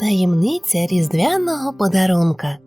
Таємниця різдвяного подарунка.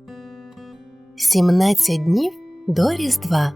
17 днів до Різдва.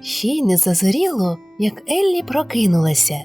Ще й не зазоріло, як Еллі прокинулася.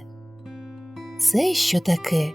Це що таке?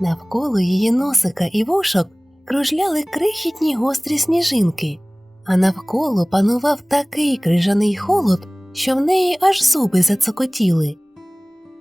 Навколо її носика і вушок кружляли крихітні гострі сніжинки, а навколо панував такий крижаний холод, що в неї аж зуби зацокотіли.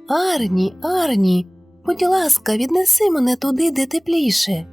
Арні, Арні, будь ласка, віднеси мене туди, де тепліше.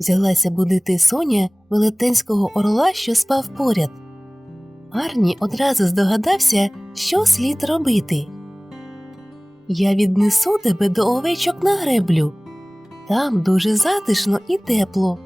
Взялася будити Соня велетенського орла, що спав поряд. Арні одразу здогадався, що слід робити. Я віднесу тебе до овечок на греблю. Там дуже затишно і тепло.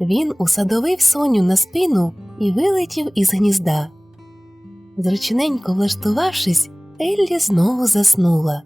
Він усадовив Соню на спину і вилетів із гнізда. Зручненько влаштувавшись, Еллі знову заснула.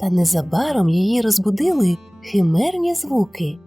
Та незабаром її розбудили химерні звуки.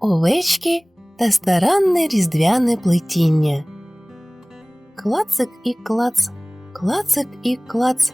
Овечки та старанне різдвяне плетіння. Клацик і клац, клацик і клац.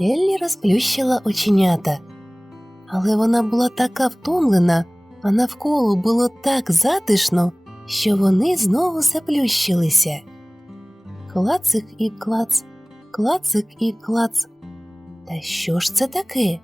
Еллі розплющила оченята. Але вона була така втомлена, а навколо було так затишно, що вони знову заплющилися. Клацик і клац, клацик і клац. Та що ж це таке?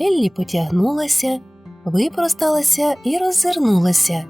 Еллі потягнулася, випросталася і роззирнулася.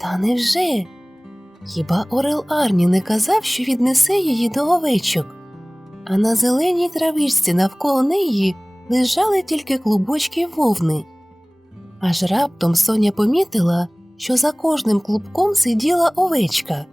Та невже? Хіба Орел Арні не казав, що віднесе її до овечок, а на зеленій травичці навколо неї лежали тільки клубочки вовни. Аж раптом Соня помітила, що за кожним клубком сиділа овечка.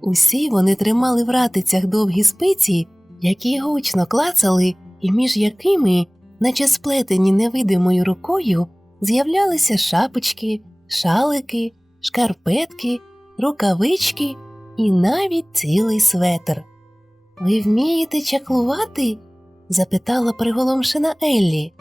Усі вони тримали в ратицях довгі спиці, які гучно клацали, і між якими, наче сплетені невидимою рукою, з'являлися шапочки, шалики, шкарпетки, рукавички і навіть цілий светр. Ви вмієте чаклувати? запитала приголомшена Еллі.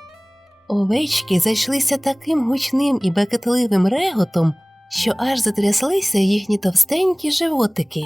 Овечки зайшлися таким гучним і бекетливим реготом, що аж затряслися їхні товстенькі животики.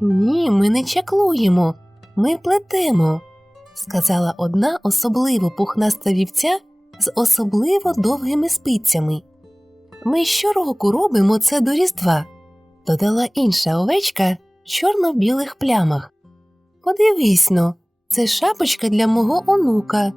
Ні, ми не чаклуємо, ми плетемо, сказала одна особливо пухнаста вівця з особливо довгими спицями. Ми щороку робимо це до Різдва, додала інша овечка в чорно-білих плямах. Подивись но, це шапочка для мого онука,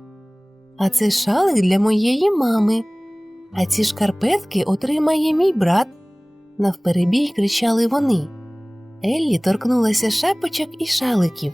а це шалик для моєї мами, а ці шкарпетки отримає мій брат. Навперебій кричали вони. Еллі торкнулася шапочок і шаликів.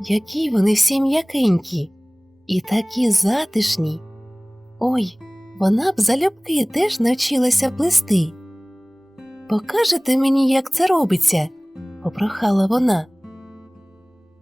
Які вони всі м'якенькі і такі затишні. Ой, вона б залюбки теж навчилася плести. Покажете мені, як це робиться? попрохала вона.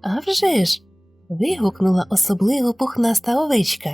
«А вже ж!» – вигукнула особливо пухнаста овечка.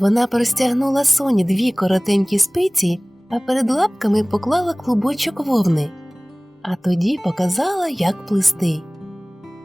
Вона простягнула соні дві коротенькі спиці, а перед лапками поклала клубочок вовни, а тоді показала, як плести.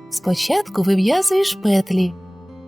Спочатку вив'язуєш петлі,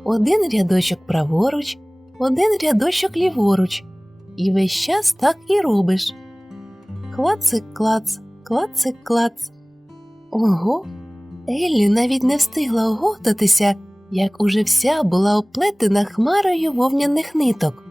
один рядочок праворуч, один рядочок ліворуч, і весь час так і робиш. Клацик клац, клацик клац. Ого! Еллі навіть не встигла оговтатися, як уже вся була оплетена хмарою вовняних ниток.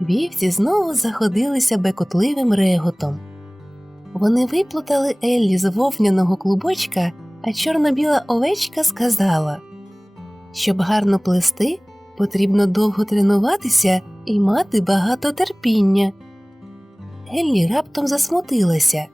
Вівці знову заходилися бекотливим реготом. Вони виплутали Еллі з вовняного клубочка, а чорно-біла овечка сказала Щоб гарно плести, потрібно довго тренуватися і мати багато терпіння. Еллі раптом засмутилася.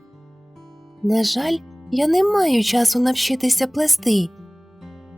На жаль, я не маю часу навчитися плести.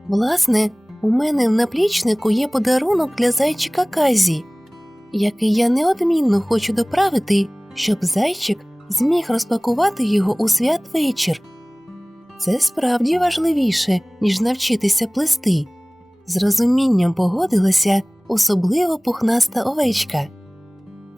Власне, у мене в наплічнику є подарунок для зайчика Казі, який я неодмінно хочу доправити, щоб зайчик зміг розпакувати його у святвечір. Це справді важливіше, ніж навчитися плести. З розумінням погодилася особливо пухнаста овечка.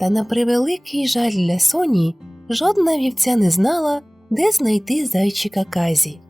Та на превеликий жаль для Соні жодна вівця не знала, де знайти зайчика Казі.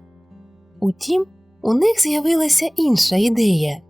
Утім, у них з'явилася інша ідея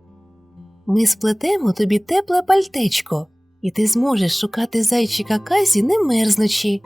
ми сплетемо тобі тепле пальтечко, і ти зможеш шукати зайчика Казі не мерзнучи.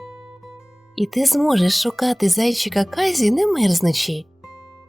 І ти зможеш шукати зайчика Казі не мерзнучи.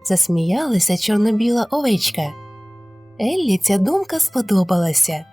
Засміялася чорно-біла овечка. Еллі ця думка сподобалася.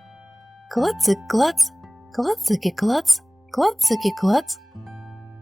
Клацик клац, клацики клац, клацики клац.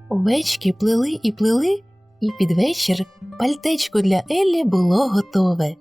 Овечки плели і плели, і під вечір пальтечко для Еллі було готове.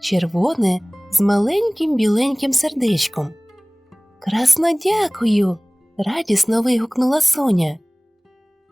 Червоне з маленьким біленьким сердечком. Красно дякую. радісно вигукнула Соня.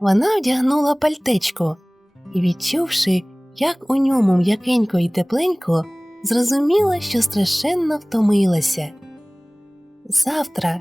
Вона вдягнула пальтечко і, відчувши, як у ньому м'якенько і тепленько, зрозуміла, що страшенно втомилася. Завтра,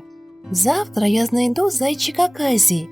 завтра я знайду зайчика Казі,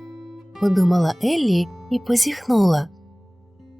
подумала Еллі і позіхнула,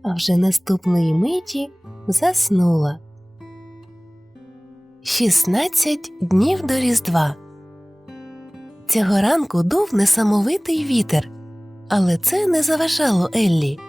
а вже наступної миті заснула. 16 днів до Різдва. Цього ранку дув несамовитий вітер, але це не заважало Еллі.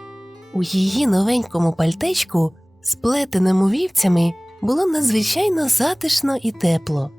У її новенькому пальтечку, сплетеному вівцями, було надзвичайно затишно і тепло.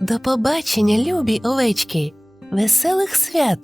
До побачення, любі овечки, веселих свят.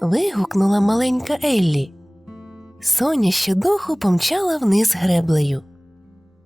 вигукнула маленька Еллі. Соня щодуху помчала вниз греблею.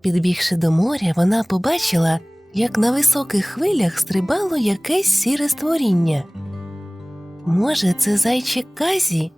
Підбігши до моря, вона побачила, як на високих хвилях стрибало якесь сіре створіння. Може, це зайчик Казі?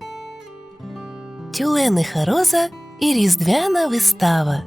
Тюлениха роза і різдвяна вистава.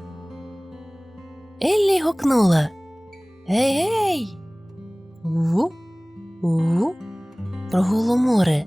Еллі гукнула Гей гей. Ву, ву, прогуло море.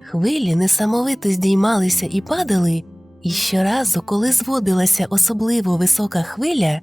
Хвилі несамовито здіймалися і падали, і щоразу, коли зводилася особливо висока хвиля,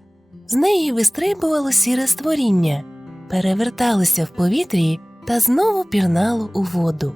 з неї вистрибувало сіре створіння, переверталося в повітрі та знову пірнало у воду.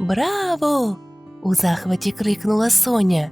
Браво! у захваті крикнула Соня.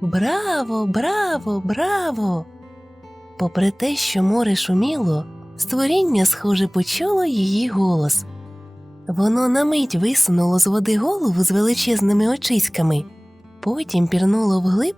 Браво, браво, браво! Попри те, що море шуміло, створіння, схоже, почуло її голос. Воно на мить висунуло з води голову з величезними очиськами, потім пірнуло вглиб,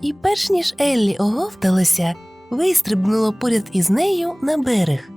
і, перш ніж Еллі оговталася, вистрибнуло поряд із нею на берег.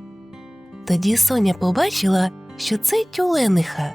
Тоді Соня побачила, що це тюлениха.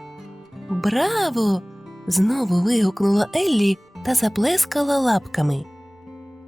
Браво! знову вигукнула Еллі та заплескала лапками.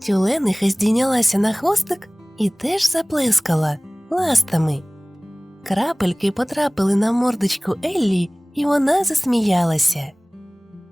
Тюлениха здійнялася на хвостик і теж заплескала ластами. Крапельки потрапили на мордочку Еллі, і вона засміялася.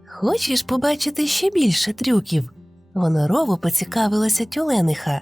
Хочеш побачити ще більше трюків? Гонорово поцікавилася тюлениха.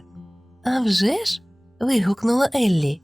«А вже ж?» – вигукнула Еллі.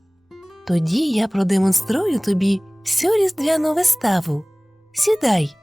Тоді я продемонструю тобі всю різдвяну виставу. Сідай.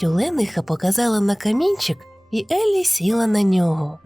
Тюлениха показала на камінчик, і Еллі сіла на нього.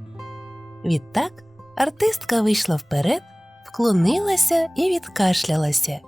Відтак артистка вийшла вперед, вклонилася і відкашлялася.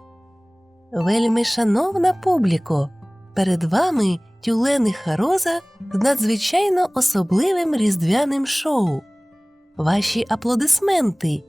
Вельми шановна публіко, перед вами тюлениха роза з надзвичайно особливим різдвяним шоу. Ваші аплодисменти.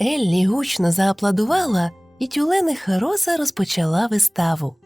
Еллі гучно зааплодувала, і тюлениха роза розпочала виставу.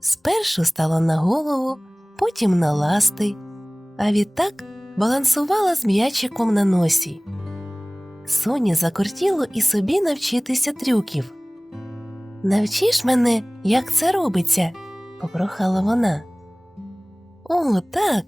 Спершу стала на голову, потім на ласти, а відтак балансувала з м'ячиком на носі. Соні закортіло і собі навчитися трюків. Навчиш мене, як це робиться, попрохала вона. О, так.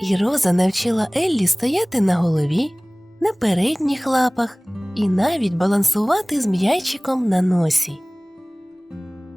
І Роза навчила Еллі стояти на голові, на передніх лапах і навіть балансувати з м'ячиком на носі.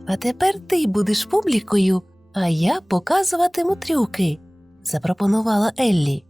А тепер ти будеш публікою, а я показуватиму трюки, запропонувала Еллі.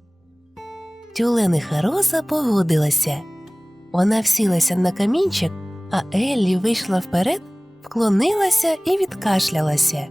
Тюлениха Роза погодилася. Вона всілася на камінчик, а Еллі вийшла вперед, вклонилася і відкашлялася.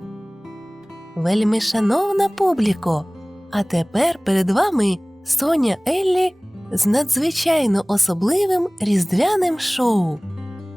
Вельми шановна публіко, а тепер перед вами Соня Еллі з надзвичайно особливим різдвяним шоу.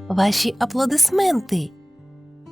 Ваші аплодисменти.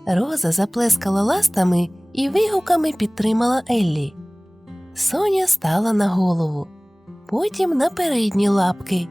Роза заплескала ластами і вигуками підтримала Еллі. Соня стала на голову, потім на передні лапки,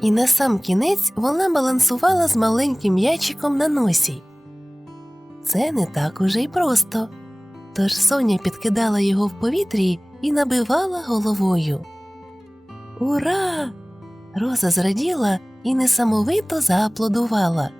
і на сам кінець вона балансувала з маленьким м'ячиком на носі. Це не так уже й просто. Тож Соня підкидала його в повітрі і набивала головою. Ура! Роза зраділа і несамовито зааплодувала.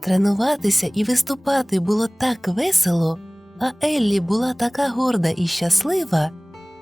Тренуватися і виступати було так весело, а Еллі була така горда і щаслива,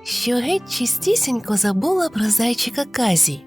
що геть чистісінько забула про зайчика Казі.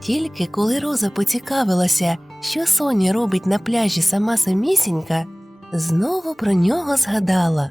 Тільки коли Роза поцікавилася, що Соня робить на пляжі сама самісінька, знову про нього згадала.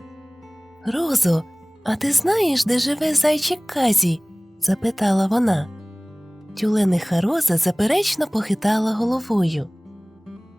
Розо, а ти знаєш, де живе зайчик Казі? Запитала вона. Тюлениха Роза заперечно похитала головою.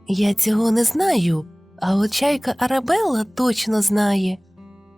Я цього не знаю, а от чайка Арабелла точно знає.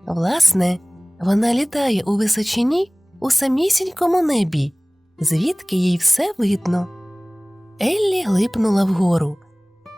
Власне, вона літає у височині у самісінькому небі, звідки їй все видно. Еллі глипнула вгору.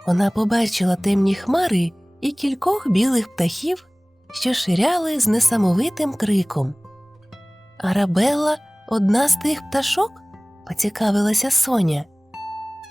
Вона побачила темні хмари і кількох білих птахів, що ширяли з несамовитим криком. Арабелла одна з тих пташок? поцікавилася Соня.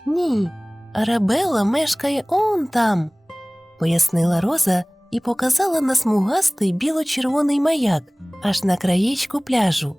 Ні, Арабелла мешкає он там, пояснила Роза і показала на смугастий біло-червоний маяк аж на краєчку пляжу.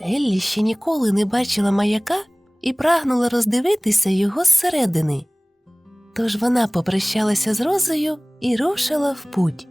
Еллі ще ніколи не бачила маяка і прагнула роздивитися його зсередини. Тож вона попрощалася з Розою і рушила в путь.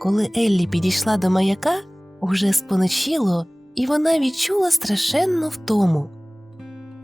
Коли Еллі підійшла до маяка, уже споночило, і вона відчула страшенну втому.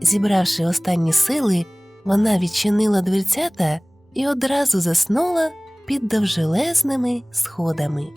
Зібравши останні сили, вона відчинила дверцята і одразу заснула під довжелезними сходами.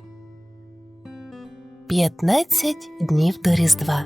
15 днів до Різдва.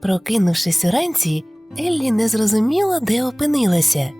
Прокинувшись уранці, Еллі не зрозуміла, де опинилася.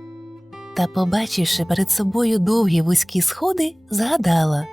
Та, побачивши перед собою довгі вузькі сходи, згадала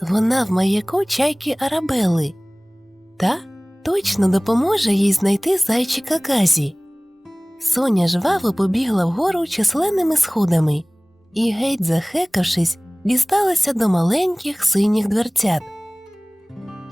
вона в маяку чайки Арабели. Та точно допоможе їй знайти зайчика Казі. Соня жваво побігла вгору численними сходами і, геть захекавшись, дісталася до маленьких синіх дверцят.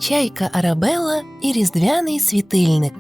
Чайка Арабела і різдвяний світильник.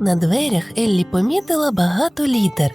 На дверях Еллі помітила багато літер.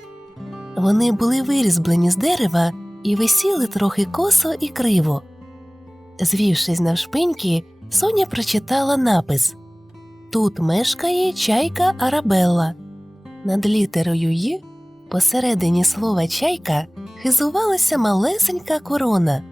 Вони були вирізблені з дерева і висіли трохи косо і криво. Звівшись навшпиньки, Соня прочитала напис Тут мешкає чайка Арабелла. Над літерою «Й» посередині слова чайка хизувалася малесенька корона,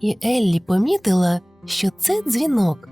і Еллі помітила, що це дзвінок.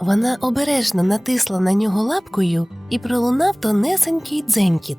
Вона обережно натисла на нього лапкою і пролунав тонесенький дзенькіт.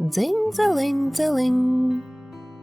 Дзень зелень зелень.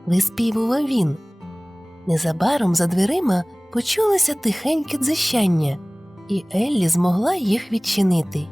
виспівував він. Незабаром за дверима почулося тихеньке дзищання, і Еллі змогла їх відчинити.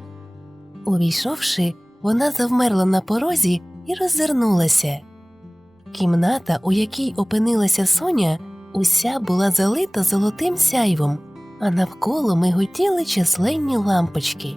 Увійшовши, вона завмерла на порозі і роззирнулася. Кімната, у якій опинилася Соня, уся була залита золотим сяйвом, а навколо миготіли численні лампочки.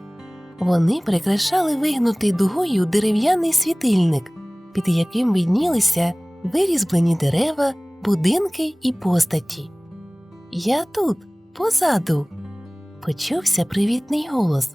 Вони прикрашали вигнутий дугою дерев'яний світильник, під яким виднілися вирізблені дерева, будинки і постаті. Я тут, позаду, почувся привітний голос.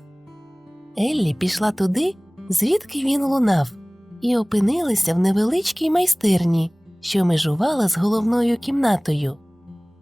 Еллі пішла туди, звідки він лунав, і опинилася в невеличкій майстерні, що межувала з головною кімнатою.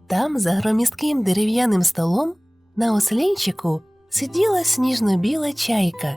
Там, за громістким дерев'яним столом, на ослінчику сиділа сніжно-біла чайка.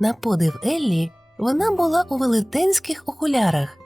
На подив Еллі вона була у велетенських окулярах,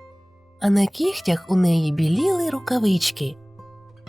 а на кігтях у неї біліли рукавички.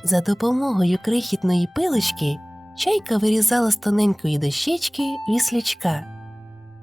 За допомогою крихітної пилочки чайка вирізала з тоненької дощечки віслячка.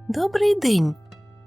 Добрий день!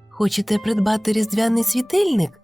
Хочете придбати різдвяний світильник?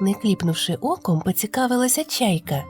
Не кліпнувши оком, поцікавилася чайка.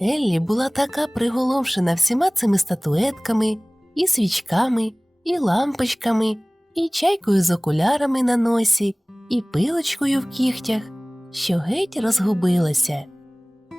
Еллі була така приголомшена всіма цими статуетками, і свічками, і лампочками, і чайкою з окулярами на носі, і пилочкою в кігтях, що геть розгубилася.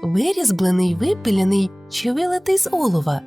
Вирізблений, випиляний чи вилитий з олова.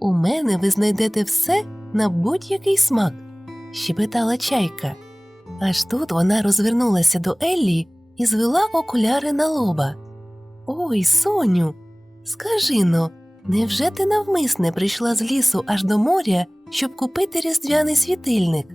У мене ви знайдете все на будь-який смак, щепетала чайка. Аж тут вона розвернулася до Еллі і звела окуляри на лоба. Ой, Соню, скажи но, невже ти навмисне прийшла з лісу аж до моря, щоб купити різдвяний світильник?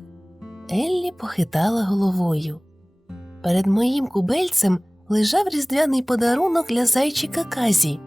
Еллі похитала головою. Перед моїм кубельцем лежав різдвяний подарунок для зайчика Казі.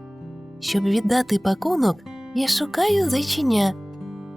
Щоб віддати пакунок, я шукаю зайчиня.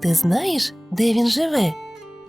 Ти знаєш, де він живе?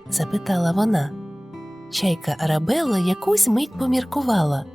запитала вона. Чайка Арабелла якусь мить поміркувала,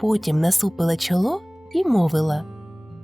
потім насупила чоло і мовила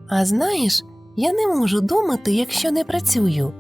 А знаєш, я не можу думати, якщо не працюю.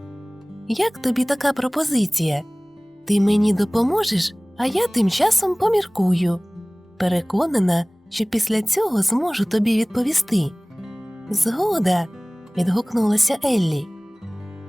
Як тобі така пропозиція? Ти мені допоможеш а я тим часом поміркую. Переконана, що після цього зможу тобі відповісти. Згода. відгукнулася Еллі.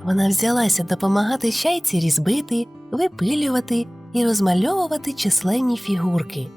Вона взялася допомагати чайці різбити, випилювати і розмальовувати численні фігурки.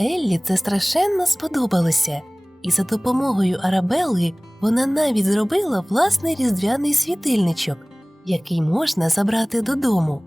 Еллі це страшенно сподобалося, і за допомогою Арабелли вона навіть зробила власний різдвяний світильничок, який можна забрати додому.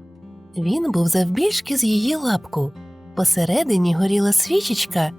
Він був завбільшки з її лапку. Посередині горіла свічечка,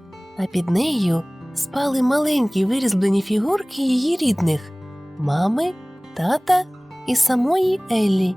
а під нею спали маленькі вирізблені фігурки її рідних мами, тата і самої Еллі.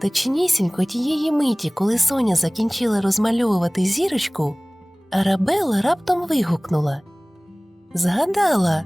Точнісінько тієї миті, коли Соня закінчила розмальовувати зірочку, Арабела раптом вигукнула Згадала,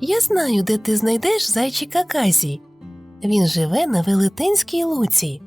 я знаю, де ти знайдеш зайчика Казі. Він живе на велетенській луці.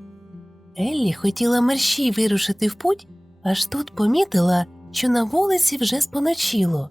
Еллі хотіла мерщій вирушити в путь, аж тут помітила, що на вулиці вже споночило.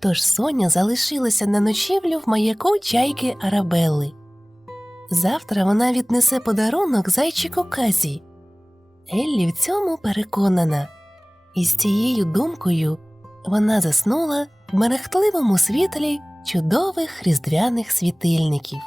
Тож Соня залишилася на ночівлю в маяку чайки Арабелли. Завтра вона віднесе подарунок зайчику Казі. Еллі в цьому переконана, і з цією думкою вона заснула в мерехтливому світлі чудових різдвяних світильників.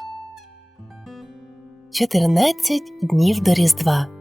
14 днів до Різдва.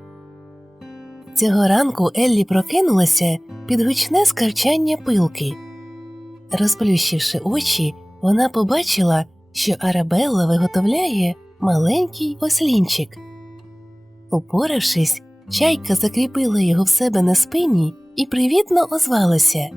Цього ранку Еллі прокинулася під гучне скавчання пилки. Розплющивши очі, вона побачила, що Арабелла виготовляє маленький ослінчик. Упоравшись, чайка закріпила його в себе на спині і привітно озвалася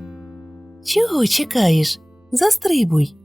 Чого чекаєш? Застрибуй.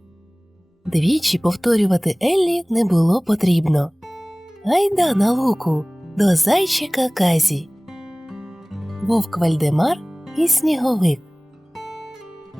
Двічі повторювати Еллі не було потрібно. Гайда на луку до зайчика Казі. Вовк Вальдемар і сніговик.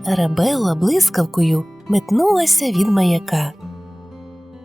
Арабелла блискавкою метнулася від маяка.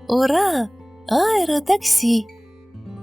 Ура! Аеротаксі!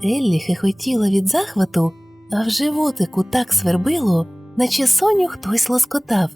Еллі хихотіла від захвату, а в животику так свербило, наче соню хтось лоскотав.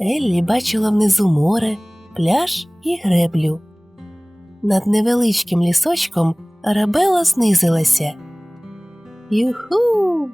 Еллі бачила внизу море, пляж і греблю. Над невеличким лісочком Арабела знизилася. Юху.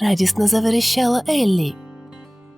Радісно заверещала Еллі.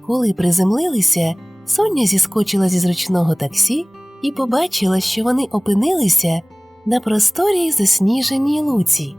Коли приземлилися, Соня зіскочила зі зручного таксі і побачила, що вони опинилися на просторій засніженій луці.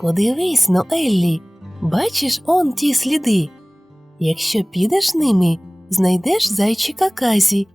Подивись но, Еллі, бачиш он ті сліди. Якщо підеш ними, знайдеш зайчика Казі,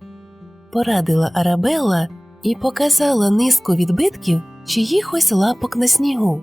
порадила Арабелла і показала низку відбитків чиїхось лапок на снігу.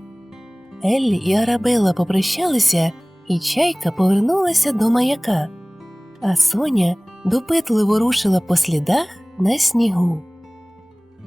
Еллі і Арабела попрощалися, і чайка повернулася до маяка, а Соня допитливо рушила по слідах на снігу.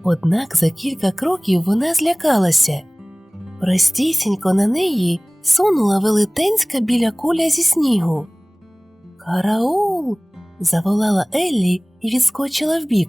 Однак за кілька кроків вона злякалася. Простісінько на неї сунула велетенська біля куля зі снігу. Караул. заволала Еллі і відскочила вбік.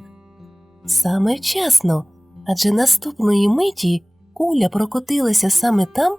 Саме вчасно, адже наступної миті куля прокотилася саме там,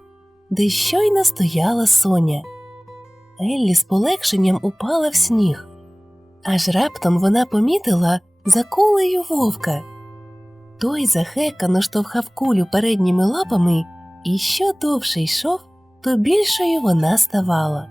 де щойно стояла Соня. Еллі з полегшенням упала в сніг. Аж раптом вона помітила за кулею вовка. Той захекано штовхав кулю передніми лапами, і що довше йшов, то більшою вона ставала.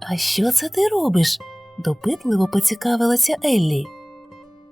А що це ти робиш? допитливо поцікавилася Еллі.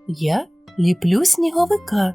Я ліплю сніговика.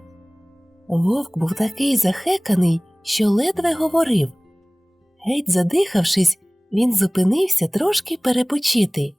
Вовк був такий захеканий, що ледве говорив. Геть задихавшись, він зупинився трошки перепочити.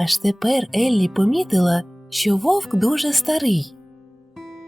Аж тепер Еллі помітила, що вовк дуже старий.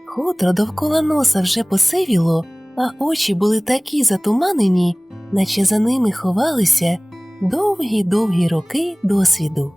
Хутро довкола носа вже посивіло, а очі були такі затуманені, наче за ними ховалися довгі довгі роки досвіду.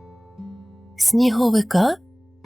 Сніговика?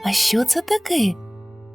А що це таке?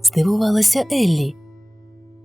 здивувалася Еллі.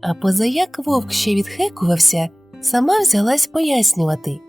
А позаяк вовк ще відхекувався, сама взялась пояснювати.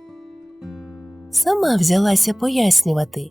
Сама взялася пояснювати.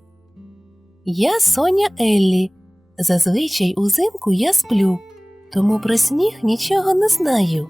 Я Соня Еллі. Зазвичай узимку я сплю, тому про сніг нічого не знаю.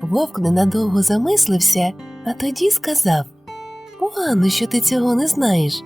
Вовк ненадовго замислився, а тоді сказав Погано, що ти цього не знаєш.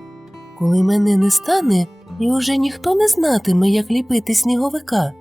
Коли мене не стане, і уже ніхто не знатиме, як ліпити сніговика.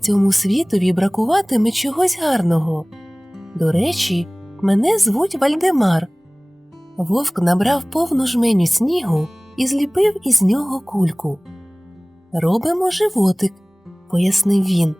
Цьому світові бракуватиме чогось гарного. До речі, мене звуть Вальдемар. Вовк набрав повну жменю снігу і зліпив із нього кульку. Робимо животик, пояснив він,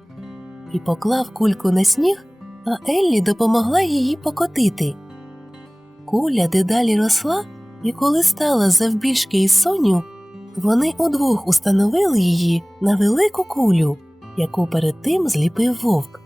і поклав кульку на сніг, а Еллі допомогла її покотити. Куля дедалі росла, і коли стала завбільшки із соню, вони удвох установили її на велику кулю, яку перед тим зліпив вовк.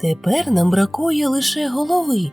Тепер нам бракує лише голови,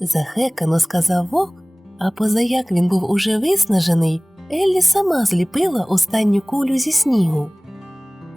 захекано сказав вовк, а позаяк він був уже виснажений, Еллі сама зліпила останню кулю зі снігу.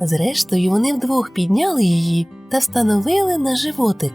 Зрештою, вони вдвох підняли її та встановили на животик.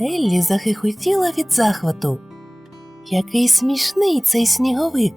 Еллі захихотіла від захвату. Який смішний цей сніговик.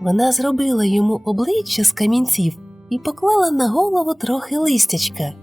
Вона зробила йому обличчя з камінців і поклала на голову трохи листячка.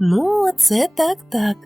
Ну, це так так.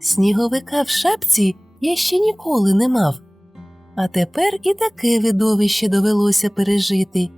Сніговика в шапці я ще ніколи не мав. А тепер і таке видовище довелося пережити,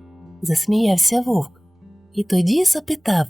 засміявся вовк. І тоді запитав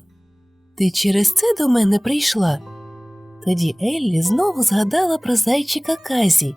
Ти через це до мене прийшла? Тоді Еллі знову згадала про зайчика Казі.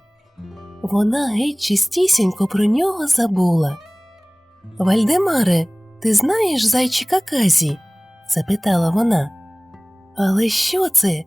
Вона геть чистісінько про нього забула. Вальдемаре, ти знаєш зайчика Казі? запитала вона. Але що це?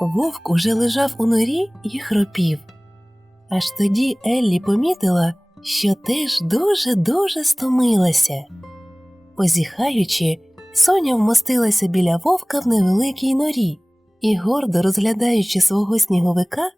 Вовк уже лежав у норі і хропів. Аж тоді Еллі помітила, що теж дуже-дуже стомилася. Позіхаючи, Соня вмостилася біля вовка в невеликій норі і, гордо розглядаючи свого сніговика,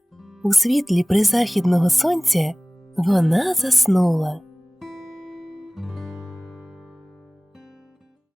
у світлі призахідного сонця, вона заснула.